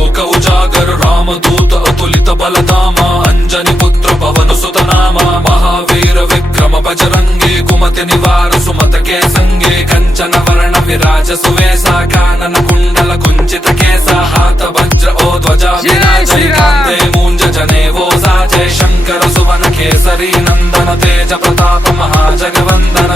లోక ఉజాగరు రామదూత అతులిత బలధామ అంజని పుత్ర పవను సుతనామ మహావీర విక్రమ బజరంగే కుమతి నివార సుమత కేసంగే కంచన వర్ణ విరాజ సువేశ కానన కుండల కుంచిత కేశ హాత వజ్ర ఓ ధ్వజ విరాజే మూంజ జనేవో సాజే శంకర సువన కేసరి నందన తేజ ప్రతాప మహాజగవందన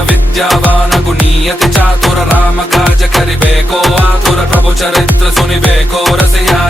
విద్యావాన గుణీయతి చాతుర రామ కాజ కరిబేకో ఆతుర ప్రభు చరిత్ర సునిబేకో రసియా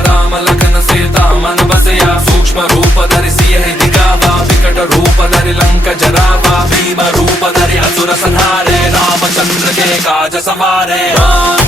जरावा भीम रूप धरे असुर संहारे रामचंद्र के काज समारे राम